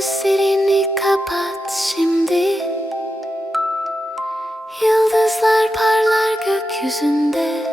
Gözlerini kapat şimdi. Yıldızlar parlar gökyüzünde.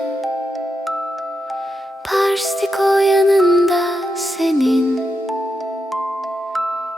Parstiko yanında senin.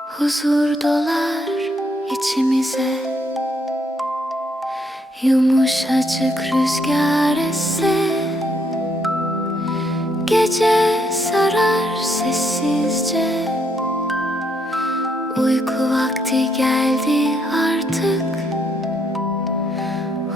Huzur dolar içimize. Yumuşacık rüzgar esse. Gece sarar Uyku vakti geldi artık.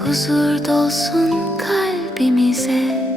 Huzur dolsun kalbimize.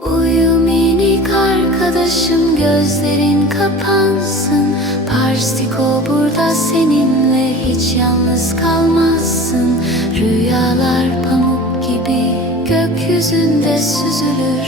Uyu minik arkadaşım gözlerin kapansın. Parstiko burada seninle hiç yalnız kalmazsın. Rüyalar pamuk gibi gökyüzünde süzülür.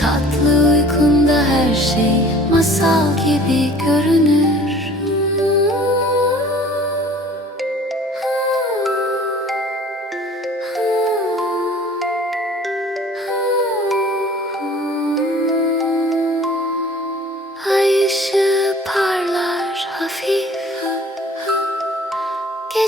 Tatlı uykunda her şey masal gibi görünür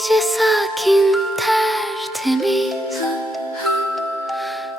Gece sakin tertemiz.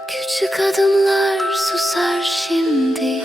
Küçük adımlar susar şimdi.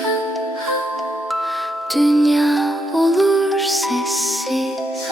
Dünya olur sessiz.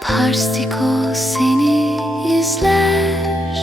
Parstiko seni izler.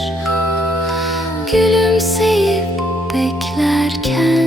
Gülümseyip beklerken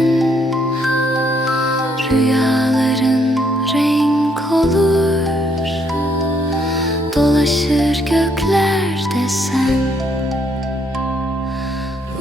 Dolaşır göklerde sen.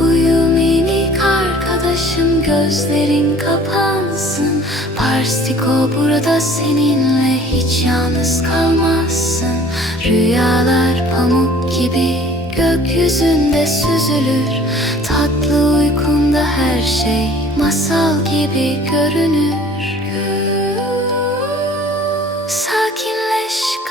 Uyu minik arkadaşım gözlerin kapansın. Parstiko burada seninle hiç yalnız kalmazsın. Rüyalar pamuk gibi gökyüzünde süzülür. Tatlı uykunda her şey masal gibi görünür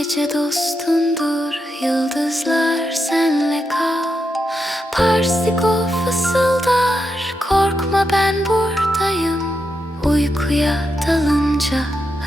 Gece dostundur yıldızlar senle kal. Parsiko fısıldar korkma ben buradayım. Uykuya dalınca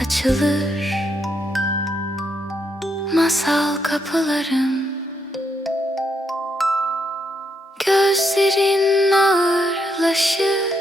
açılır. Masal kapılarım. Gözlerin ağırlaşır.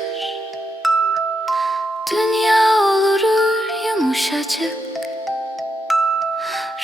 Dünya olurur yumuşacık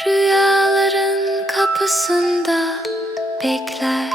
Rüyaların kapısında bekler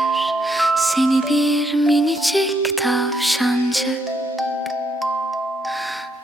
Seni bir minicik tavşancık.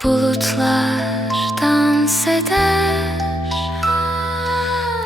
Bulutlar dans eder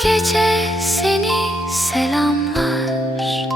Gece seni selamlar.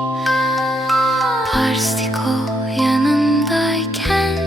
Parstiko yanındayken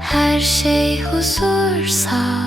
Her şey huzur sağlar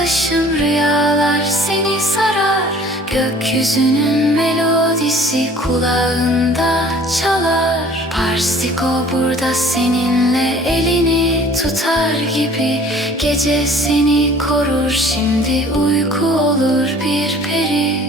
arkadaşım rüyalar seni sarar. Gökyüzünün melodisi kulağında çalar. Parstiko burada seninle elini tutar gibi. Gece seni korur şimdi uyku olur bir peri.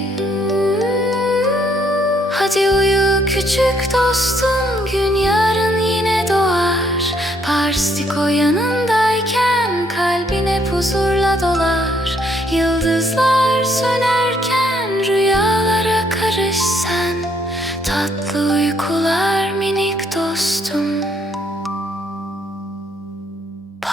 Hadi uyu küçük dostum gün yarın yine doğar. Parstiko yanındayken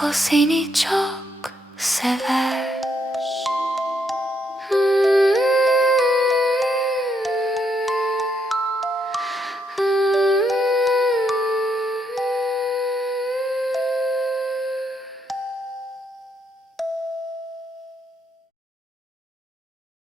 Parstiko seni çok sever